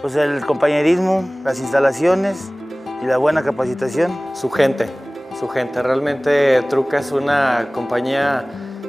Pues el compañerismo, las instalaciones y la buena capacitación. Su gente, su gente. Realmente Truca es una compañía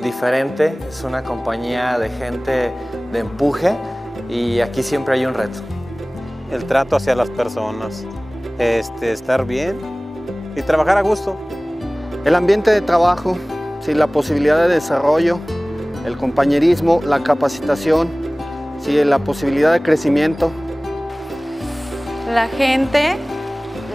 diferente, es una compañía de gente de empuje y aquí siempre hay un reto. El trato hacia las personas, este, estar bien y trabajar a gusto. El ambiente de trabajo, sí, la posibilidad de desarrollo, el compañerismo, la capacitación, sí, la posibilidad de crecimiento. La gente,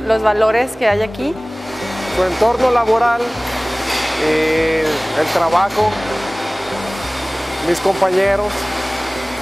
mm, los valores que hay aquí. Su entorno laboral, eh, el trabajo, mis compañeros.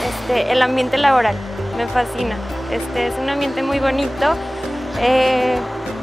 Este, el ambiente laboral, me fascina. Este, es un ambiente muy bonito. Eh,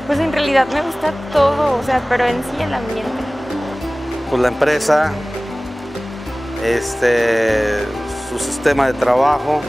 pues en realidad me gusta todo, o sea, pero en sí el ambiente. Pues la empresa, este, su sistema de trabajo.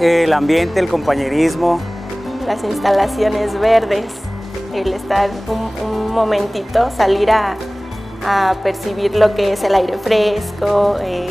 El ambiente, el compañerismo. Las instalaciones verdes, el estar un, un momentito, salir a, a, percibir lo que es el aire fresco, eh,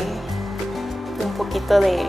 un poquito de,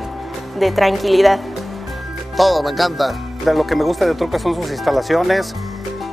de tranquilidad. Todo, me encanta. De lo que me gusta de Truca son sus instalaciones,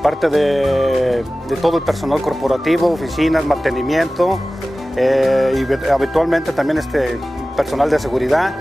parte de, de todo el personal corporativo, oficinas, mantenimiento eh, y habitualmente también este personal de seguridad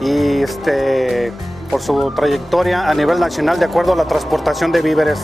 y este, por su trayectoria a nivel nacional de acuerdo a la transportación de víveres.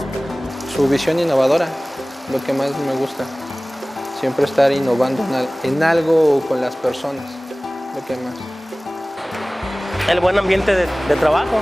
Su visión innovadora, lo que más me gusta. Siempre estar innovando en algo con las personas, lo que más. El buen ambiente de, de trabajo.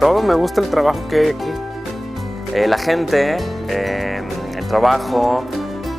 Todo me gusta el trabajo que hay aquí. Eh, la gente, eh, el trabajo,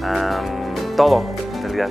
um, todo en realidad.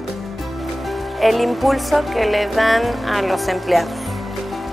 El impulso que le dan a los empleados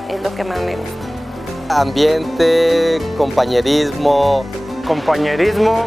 es lo que más me gusta. Ambiente, compañerismo. Compañerismo,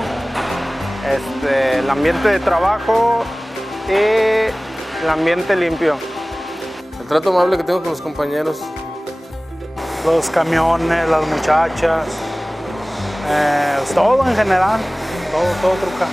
este, el ambiente de trabajo y el ambiente limpio. El trato amable que tengo con los compañeros. Los camiones, las muchachas, eh, todo en general, todo, todo Truca.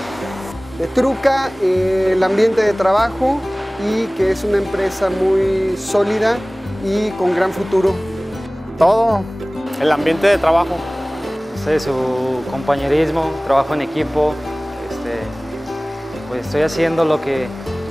De Truca, eh, el ambiente de trabajo y que es una empresa muy sólida y con gran futuro. Todo, el ambiente de trabajo. Su compañerismo, trabajo en equipo, este, pues estoy haciendo lo que,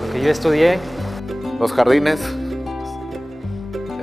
lo que yo estudié. Los jardines,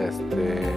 este,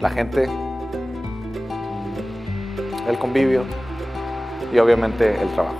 la gente, el convivio y obviamente el trabajo.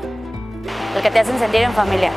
El que te hacen sentir en familia.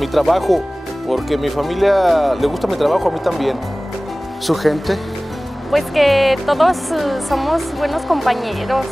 Mi trabajo, porque mi familia le gusta mi trabajo, a mí también. Su gente. Pues que todos somos buenos compañeros,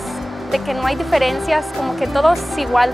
de que no hay diferencias, como que todos igual,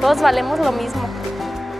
todos valemos lo mismo.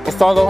Pues todo,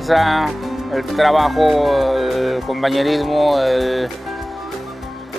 o sea, el trabajo, el compañerismo, el,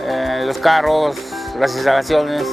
eh, los carros, las instalaciones.